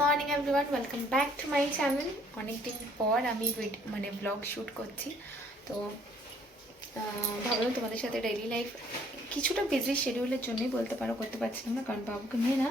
Morning everyone welcome back to my channel অনেকদিন পর আমি মানে ব্লগ শ্যুট করছি। তো ভাবলাম তোমাদের সাথে ডেইলি লাইফ কিছুটা বিজি শিডিউলের জন্যই বলতে পারো, করতে পারছিলাম না, কারণ বাবুকে নিয়ে না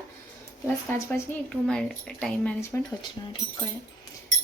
প্লাস কাজ বাজ নিয়ে একটু আমার টাইম ম্যানেজমেন্ট হচ্ছিল না ঠিক করে।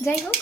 যাই হোক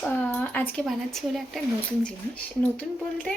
আজকে বানাচ্ছি হলো একটা নতুন জিনিস। নতুন বলতে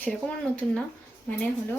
সেরকম আর নতুন না। মানে হলো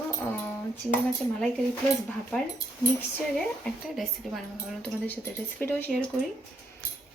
চিংড়ি মাছের মালাইকারি প্লাস ভাপার মিক্সচারে একটা রেসিপি বানাবো ভাবলাম তোমাদের সাথে রেসিপিটাও শেয়ার করি।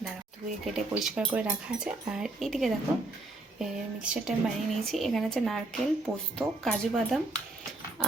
দাঁড়াও ধুয়ে কেটে পরিষ্কার করে রাখা আছে। আর এইদিকে দেখো মিক্সচারটা আমি বানিয়ে নিয়েছি। এখানে আছে নারকেল, পোস্ত, কাজু বাদাম,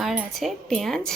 আর আছে পেঁয়াজ,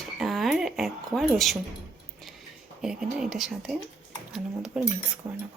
আর এক কোয়া রসুন। এখানে এটার সাথে ভালো মতো করে মিক্স করে নেব।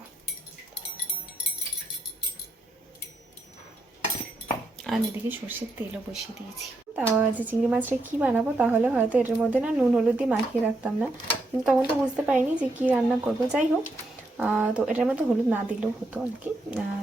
আর এদিকে সর্ষের তেলও বসিয়ে দিয়েছি। তাও যে চিংড়ি মাছটা কী বানাবো তাহলে হয়তো এটার মধ্যে না নুন, হলুদ দিয়ে মাখিয়ে রাখতাম না। কিন্তু তখন তো বুঝতে পারিনি যে কী রান্না করব। যাই হোক তো এটার মধ্যে হলুদ না দিলেও হতো আর কি।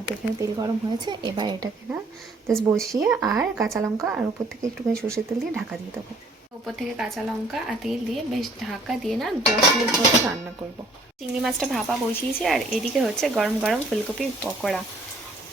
তো এখানে তেল গরম হয়েছে, এবার এটাকে না জাস্ট বসিয়ে আর কাঁচা লঙ্কা আর উপর থেকে একটুখানি সর্ষের তেল দিয়ে ঢাকা দিয়ে দেবো। উপর থেকে কাঁচা লঙ্কা আর তেল দিয়ে বেশ ঢাকা দিয়ে না দশ মিনিট মতো রান্না করব। চিংড়ি মাছটা ভাপা বসিয়েছি আর এদিকে হচ্ছে গরম গরম ফুলকপির পকোড়া।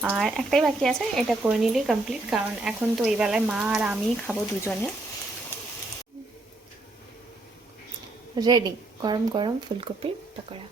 আর একটাই বাকি আছে, এটা করে নিলেই কমপ্লিট কারণ এখন তো এই বেলায় মা আর আমি খাব দুজনে। রেডি গরম গরম ফুলকপির পকোড়া।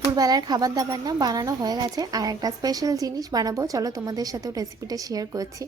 দুপুরবেলার খাবার দাবার না বানানো হয়ে গেছে। আর একটা স্পেশাল জিনিস বানাবো। চলো তোমাদের সাথেও রেসিপিটা শেয়ার করছি।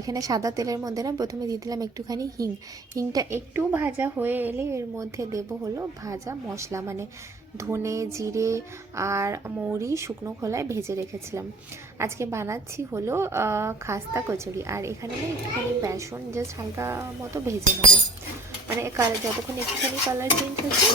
এখানে সাদা তেলের মধ্যে না প্রথমে দিয়ে দিলাম একটুখানি হিং। হিংটা একটু ভাজা হয়ে এলে এর মধ্যে দেব হলো ভাজা মশলা। মানে ধনে, জিরে আর মৌরি শুকনো খোলায় ভেজে রেখেছিলাম। আজকে বানাচ্ছি হলো খাস্তা কচুরি। আর এখানে না একটুখানি বেসন জাস্ট হালকা মতো ভেজে নেব। মানে কালার যতক্ষণ একটুখানি কালার চেঞ্জ হচ্ছে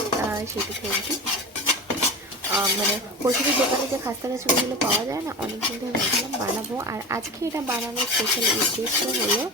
সেটুকু মানে প্রচুর দোকানে যে খাস্তা কচুরিগুলো পাওয়া যায় না অনেক দিন ধরে ভাবছিলাম বানাবো আর আজকে এটা বানানোর স্পেশাল উদ্দেশ্য হলো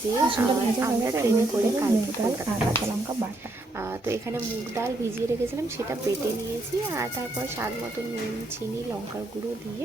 যে আমরা ট্রেনে করে কালকে কলকাতা। আহ, তো এখানে মুগ ডাল ভিজিয়ে রেখেছিলাম সেটা বেটে নিয়েছি আর তারপর স্বাদ মতো নুন চিনি লঙ্কার গুঁড়ো দিয়ে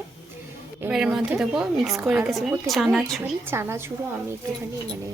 এর মধ্যে দেবো mix করে রেখেছিলাম চানাচুর। চানাচুরও আমি একটুখানি মানে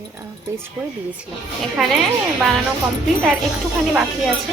পেস্ট করে দিয়েছিলাম। এখানে বানানো কমপ্লিট আর একটুখানি বাকি আছে।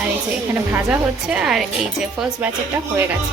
আর এই যে এখানে ভাজা হচ্ছে আর এই যে ফার্স্ট ব্যাচেরটা হয়ে গেছে।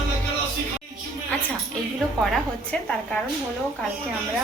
আচ্ছা এইগুলো করা হচ্ছে। তার কারণ হলো কালকে আমরা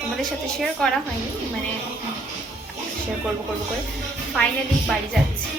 তোমাদের সাথে শেয়ার করা হয়নি। মানে শেয়ার করব করব করে। ফাইনালি বাড়ি যাচ্ছি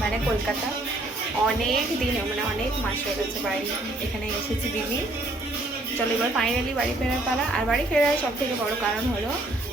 মানে কলকাতা। অনেক দিন মানে অনেক মাস হয়ে গেছে বাড়ি, এখানে এসেছি দিদি। চলো এবার ফাইনালি বাড়ি ফেরার পালা। আর বাড়ি ফেরার সব থেকে বড় কারণ হলো,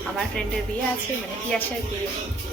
আমার ফ্রেন্ডের বিয়ে আছে মানে পিয়াসার বিয়ে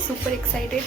সুপার এক্সাইটেড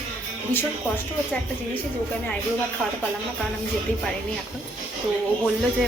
ভীষণ কষ্ট হচ্ছে একটা জিনিসে যে ওকে আমি আইব্রো ভাত খাওয়াতে পারলাম না, কারণ আমি যেতেই পারিনি এখন। তো ও বলল যে,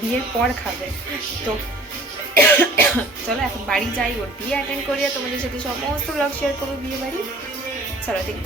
বিয়ের পর খাবে। তো চলো এখন বাড়ি যাই, ওর বিয়ে অ্যাটেন্ড করি আর তোমাদের সাথে সমস্ত ব্লগ শেয়ার করব বিয়ে বাড়ি। চলো দেখি।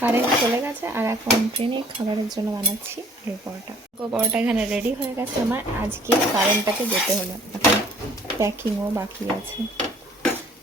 কারেন্ট চলে গেছে আর এখন ট্রেনে খাবারের জন্য বানাচ্ছি আলুর পরোটা। পরোটা এখানে রেডি হয়ে গেছে আমার। আজকে কারেন্টটাকে যেতে হলো। এখন প্যাকিংও বাকি আছে।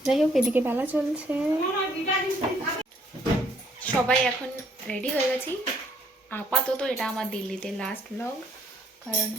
যাই হোক, এদিকে বেলা চলছে। সবাই এখন রেডি হয়ে গেছি। আপাতত এটা আমার দিল্লিতে লাস্ট ব্লগ কারণ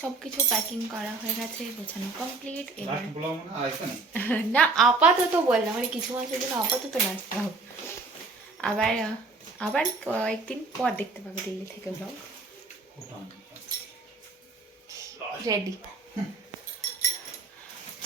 সব কিছু প্যাকিং করা হয়ে গেছে গোছানো কমপ্লিট না আপাতত বললাম মানে কিছু মাসের জন্য আপাতত লাস্ট ব্লগ আবার আবার কয়েকদিন পর দেখতে পাবে দিল্লি থেকে ব্লগ রেডি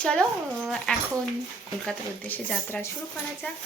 চলো এখন কলকাতার উদ্দেশ্যে যাত্রা শুরু করা যাক।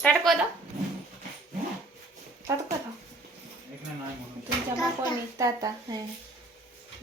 টাটা কথা টাটা কথা নতুন জামা পরে টাটা হ্যাঁ।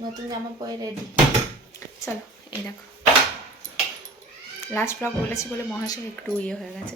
নতুন জামা পরে রেডি চলো, এই দেখো। লাস্ট ব্লগ বলেছি বলে মহাশয় একটু ইয়ে হয়ে গেছে।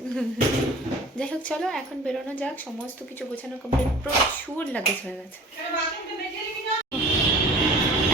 যাই হোক, চলো, এখন বেরোনো যাক। সমস্ত কিছু গোছানো কমপ্লিট প্রচুর লাগেজ হয়ে গেছে।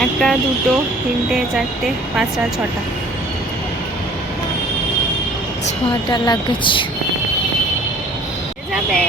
একটা, দুটো, তিনটে, চারটে, পাঁচটা, ছটা। ছটা লাগেজ যাবে?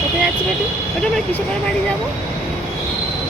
কোথায় যাচ্ছি বেটু? ওটা আমরা কিসে করে বাড়ি যাব?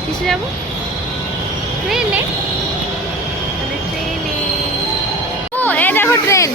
কিসে যাব? ট্রেনে ট্রেনে ও দেখো ট্রেন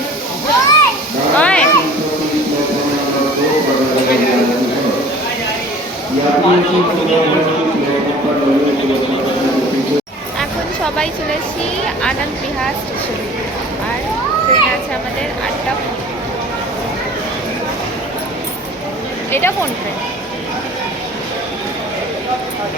এখন সবাই চলে এসেছি আনন্দ বিহার স্টেশনে আর ট্রেন আছে আমাদের আটটা এটা কোন ট্রেন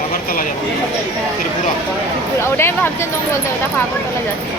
আগরতলা যাব। ত্রিপুরা। ওটাই ভাবছেন তুমি বলতে ওটা কাগরতলা যাচ্ছে।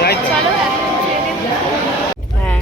যাই চলো হ্যাঁ।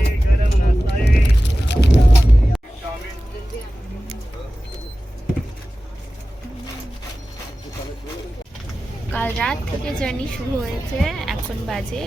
কাল রাত থেকে জার্নি শুরু হয়েছে এখন বাজে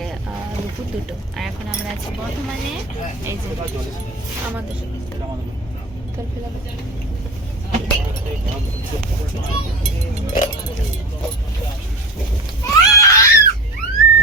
দুপুর দুটো। আর এখন আমরা আছি বর্ধমানে এই যে আমাদের।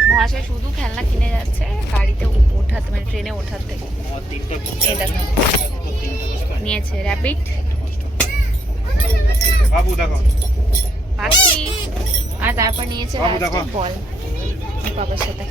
মহাশয় শুধু খেলনা কিনে যাচ্ছে গাড়িতে ওঠাতে মানে ট্রেনে দেখো নিয়েছে র্যাপিড বাবু দেখো। পাখি আর তারপর নিয়েছে বল বাবার সাথে।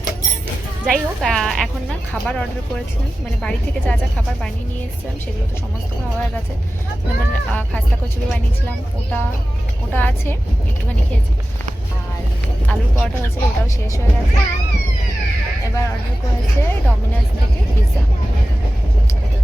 যাই হোক এখন না খাবার অর্ডার করেছিলাম। মানে বাড়ি থেকে যা যা খাবার বানিয়ে নিয়ে এসেছিলাম, সেগুলো তো সমস্ত খাওয়া হয়ে গেছে। যেমন খাস্তা কচুরি বানিয়েছিলাম, ওটা ওটা আছে, একটুখানি খেয়েছি। আর আলুর পরোটা হয়েছিল, ওটাও শেষ হয়ে গেছে। এবার অর্ডার করেছে ডমিনোস থেকে পিৎজা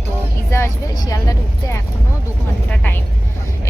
তো পিৎজা আসবে, শিয়ালদা ঢুকতে এখনও দু ঘণ্টা টাইম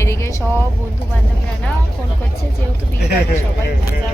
এদিকে সব বন্ধু বান্ধবরা না ফোন করছে, যেহেতু বিয়ে সবাই মজা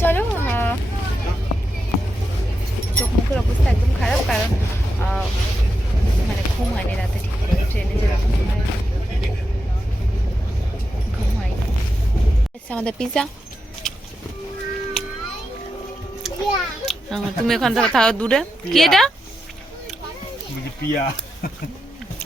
চলো চোখ মুখের অবস্থা একদম খারাপ কারণ মানে ঘুম হয়নি রাতে ঠিক করে ট্রেনে যেরকম ঘুম হয়নি। আচ্ছা আমাদের পিৎজা তুমি ওখান থেকে থাকো দূরে। কি এটা? পিয়া।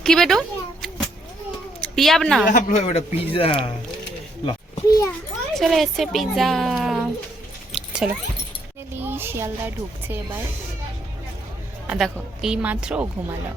কি বেটু? পিয়াব না। পিজা চলে এসছে পিৎজা চলো। শিয়ালদা ঢুকছে এবার। আর দেখো এই মাত্র ও ঘুমালো।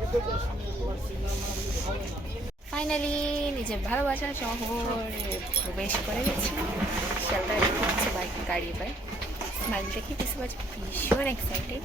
ফাইনালি নিজের ভালোবাসা শহরে প্রবেশ করে গেছি। শিয়ালদা ঢুকছে বাইক গাড়ি এবার। স্মাইল দেখে কিছু বাজে ভীষণ এক্সাইটেড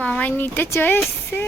মামা নিতে চলে এসছে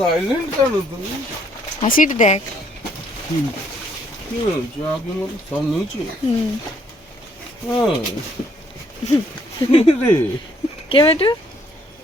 সাইলেন্ট কেন তুমি? হাসির দেখ। কি হয়েছে? হ্যাঁ। কে বেটু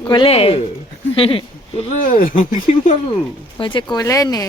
কোলে। বলো? কোলে নে।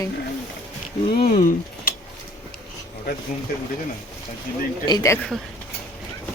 এই দেখো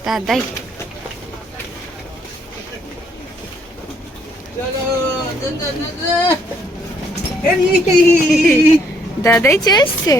দাদাই। দাদাই চেয়েছে?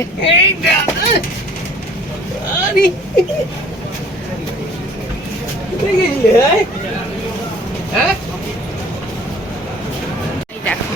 দেখো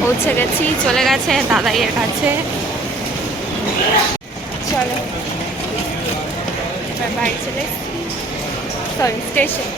পৌঁছে গেছি চলে গেছে দাদাইয়ের কাছে। চলো এবার বাড়ি চলে সরি স্টেশন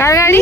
কার গাড়ি?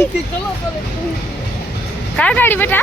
কার গাড়ি বেটা?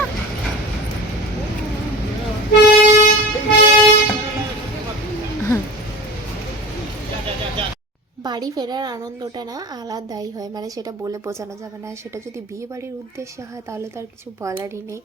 বাড়ি ফেরার আনন্দটা না আলাদাই হয়। মানে সেটা বলে বোঝানো যাবে না। সেটা যদি বিয়ে বাড়ির উদ্দেশ্যে হয় তাহলে তো আর কিছু বলারই নেই।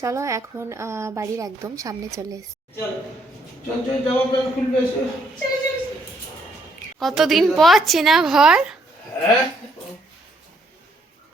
চলো এখন বাড়ির একদম সামনে চলে কতদিন পর চেনা ঘর রাজিস্টার করো করো এটা খুলে দে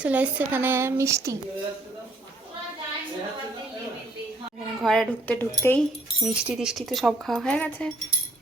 চলে এসছে এখানে মিষ্টি। ঘরে ঢুকতে ঢুকতেই মিষ্টি টিষ্টি তো সব খাওয়া হয়ে গেছে।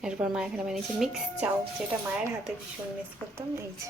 এরপর মা এখানে বানিয়েছে মিক্স চাউ, যেটা মায়ের হাতে ভীষণ মিস করতাম, এই যে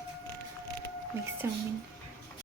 মিক্স চাউমিন।